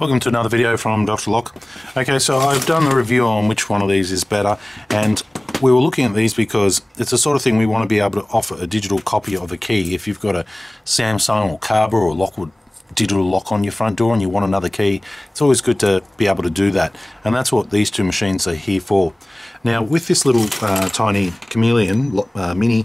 Welcome to another video from Dr. Lock. Okay, so I've done a review on which one of these is better, and we were looking at these because it's the sort of thing we want to be able to offer a digital copy of a key. If you've got a Samsung or Kaba or Lockwood digital lock on your front door and you want another key, it's always good to be able to do that. And that's what these two machines are here for. Now, with this little uh, tiny Chameleon uh, Mini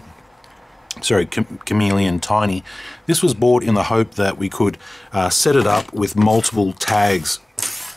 sorry, Chameleon Tiny. This was bought in the hope that we could uh, set it up with multiple tags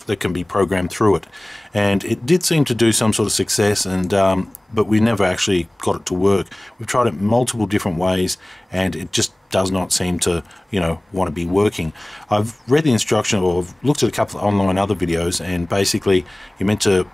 that can be programmed through it. And it did seem to do some sort of success, and um, but we never actually got it to work. We've tried it multiple different ways, and it just does not seem to, you know, want to be working. I've read the instruction, or I've looked at a couple of online other videos, and basically you're meant to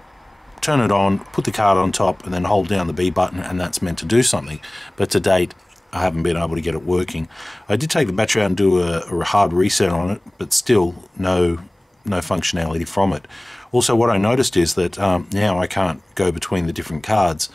turn it on, put the card on top, and then hold down the B button, and that's meant to do something. But to date, I haven't been able to get it working. I did take the battery out and do a, a hard reset on it, but still no no functionality from it. Also, what I noticed is that um, now I can't go between the different cards.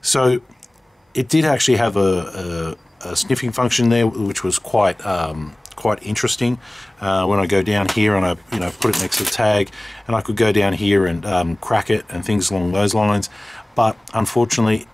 So it did actually have a, a, a sniffing function there, which was quite um, quite interesting. Uh, when I go down here and I you know put it next to the tag, and I could go down here and um, crack it and things along those lines. But unfortunately,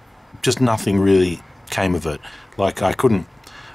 just nothing really came of it. Like I couldn't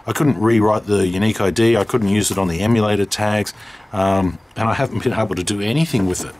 I couldn't rewrite the unique ID. I couldn't use it on the emulator tags, um, and I haven't been able to do anything with it.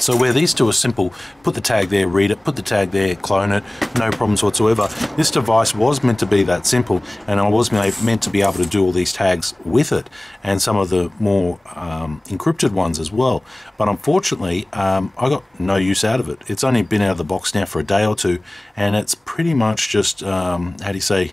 So where these two are simple, put the tag there, read it, put the tag there, clone it, no problems whatsoever. This device was meant to be that simple, and I was meant to be able to do all these tags with it, and some of the more um, encrypted ones as well. But unfortunately, um, I got no use out of it. It's only been out of the box now for a day or two, and it's pretty much just, um, how do you say,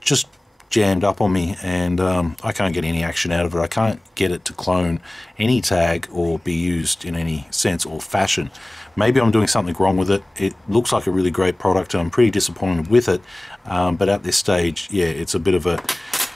just jammed up on me and um, I can't get any action out of it. I can't get it to clone any tag or be used in any sense or fashion. Maybe I'm doing something wrong with it. It looks like a really great product I'm pretty disappointed with it. Um, but at this stage, yeah, it's a bit of a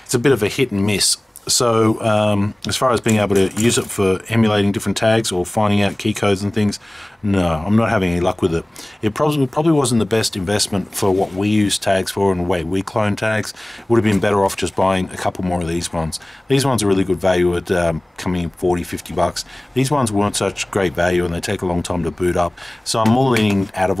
it's a bit of a hit and miss. So um, as far as being able to use it for emulating different tags or finding out key codes and things, no, I'm not having any luck with it. It probably probably wasn't the best investment for what we use tags for and the way we clone tags. Would have been better off just buying a couple more of these ones. These ones are really good value at um, coming in 40, 50 bucks. These ones weren't such great value and they take a long time to boot up. So I'm more leaning out of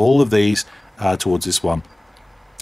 all of these uh, towards this one.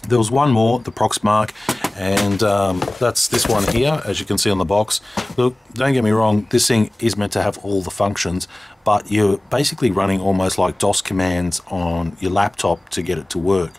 There was one more, the Proxmark, and um, that's this one here, as you can see on the box. Look, don't get me wrong, this thing is meant to have all the functions, but you're basically running almost like DOS commands on your laptop to get it to work.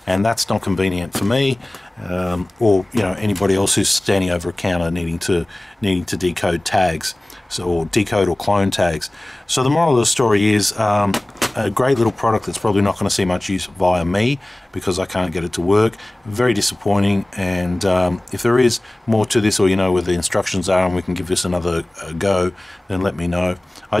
And that's not convenient for me, um, or you know anybody else who's standing over a counter needing to needing to decode tags, so or decode or clone tags. So the moral of the story is um, a great little product that's probably not going to see much use via me because I can't get it to work. Very disappointing. And um, if there is more to this, or you know where the instructions are, and we can give this another uh, go, then let me know. I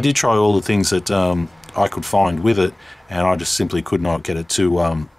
did try all the things that um, I could find with it, and I just simply could not get it to um,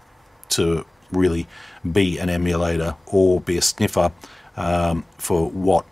to really be an emulator or be a sniffer um, for what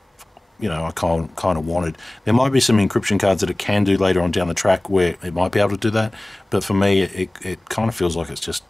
you know I kind kind of wanted. There might be some encryption cards that it can do later on down the track where it might be able to do that, but for me, it it kind of feels like it's just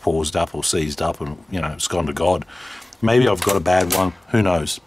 paused up or seized up, and you know it's gone to God. Maybe I've got a bad one. Who knows?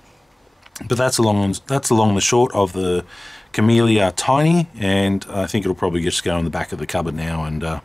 But that's along that's along the short of the Chameleon Tiny, and I think it'll probably just go in the back of the cupboard now and uh,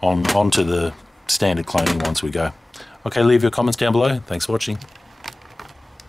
on onto the standard cloning once we go. Okay, leave your comments down below. Thanks for watching.